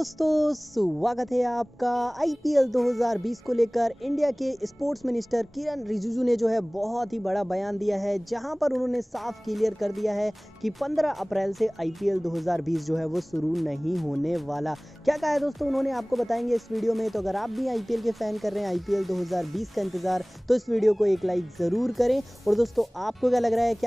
दोस्तों, स्वागत है आपका आईपीएल 2020 को लेकर इंडिया के स्पोर्ट्स मिनिस्टर किरण रिजिजू ने जो है बहुत ही बड़ा बयान दिया है, जहाँ पर उन्होंने साफ़ क्लियर कर दिया है कि 15 अप्रैल से आईपीएल 2020 जो है वो शुरू नहीं होने वाला। क्या कहा है दोस्तों? उन्होंने आपको बताएँगे इस वीडियो में तो अगर आप भी आईपीएल के फ़ैन कर रहे हैं आईपीएल 2020 का इंतज़ार तो इस वीडियो को एक लाइक ज़रूर करें। और दोस्तों, आपको क्या लग रहा है कि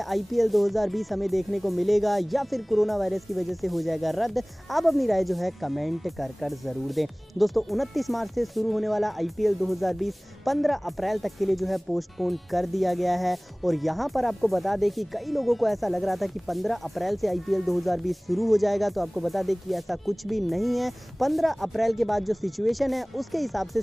आईपीएल 2020 हमें देखने को मिलेगा या फिर कोरोना वायरस की वजह से हो जाएगा रद्द? आप अपनी राय जो है कमेंट कर कर ज़रूर दें। दोस्तों, उनतीस मार्च से शुरू होने वाला आईपीएल 2020 15 अप्रैल तक के लिए जो है पोस्टपोन कर दिया गया है। और यहाँ पर आपको बता दें कि कई लोगों को ऐसा लग रहा था कि 15 अप्रैल से आईपीएल 2020 शुरू हो जाएगा तो आपको बता दें कि ऐसा कुछ भी नहीं है। 15 अप्रैल के बाद जो सिचुएशन है, उसके हिसाब से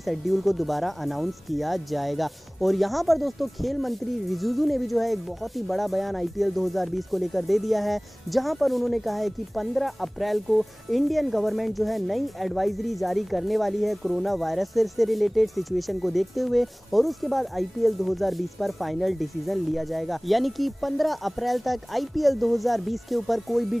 शेड्यूल को दोबारा अनाउंस किया जाएगा। और यहाँ पर दोस्तों, खेल मंत्री रिजुजू ने भी जो है एक बहुत ही बड़ा बयान आईपीएल 2020 को लेकर दे दिया है, जहाँ पर उन्होंने कहा है कि 15 अप्रैल को इंडियन गवर्नमेंट जो है नई एडवाइजरी जारी करने वाली है कोरोना वायरस से रिलेटेड सिचुएशन को देखते हुए और उसके बाद आईपीएल 2020 पर फाइनल डिसीज़न लिया जाएगा। यानी कि 15 अप्रैल तक आईपीएल 2020 के ऊपर कोई भी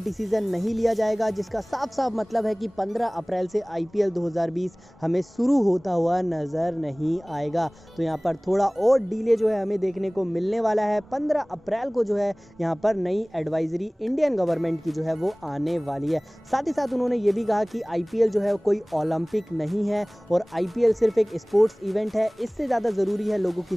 डिसीज़न नहीं लिया जाएगा, जिसका साफ़ साफ़ मतलब है कि 15 अप्रैल से आईपीएल 2020 हमें शुरू होता हुआ नज़र नहीं आएगा। तो यहाँ पर थोड़ा और डीले जो है हमें देखने को मिलने वाला है। 15 अप्रैल को जो है यहाँ पर नई एडवाइजरी इंडियन गवर्नमेंट की जो है वो आने वाली है। साथ ही साथ उन्होंने ये भी कहा कि आईपीएल जो है कोई ओलंपिक नहीं है और आईपीएल सिर्फ़ एक स्पोर्ट्स इवेंट है, इससे ज़्यादा ज़रूरी है लोगों की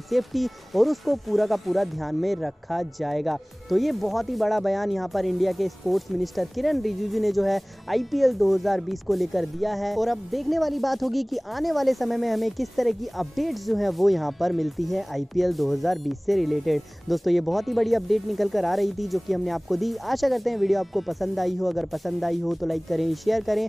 सेफ्टी और उसको पूरा का पूरा ध्यान में रखा जाएगा। तो ये बहुत ही बड़ा बयान यहाँ पर इंडिया के स्पोर्ट्स मिनिस्टर किरण रिजिजू ने जो है आईपीएल 2020 को लेकर दिया है। और अब देखने वाली बात होगी कि आने वाले समय में हमें किस तरह की अपडेट्स जो है वो यहाँ पर मिलती है आईपीएल 2020 से रिलेटेड। दोस्तों, ये बहुत ही बड़ी अपडेट निकल कर आ रही थी जो कि हमने आपको दी। आशा करते हैं वीडियो आपको पसंद आई हो। अगर पसंद आई हो तो लाइक करें, शेयर करें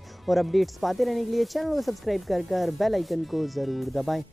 और अपडेट्स पाते रहने के लिए चैनल को सब्सक्राइब कर कर बेल आइकन को ज़रूर दबाएँ।